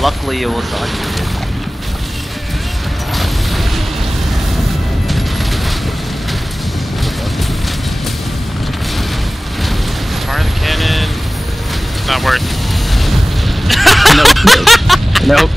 Luckily, it was unmuted. Fire the cannon. Not worth. Nope. Nope.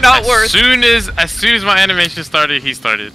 Not as worth. soon as as soon as my animation started, he started.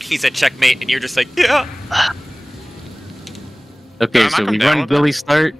He said checkmate, and you're just like, yeah. Okay, no, so we run. Billy start.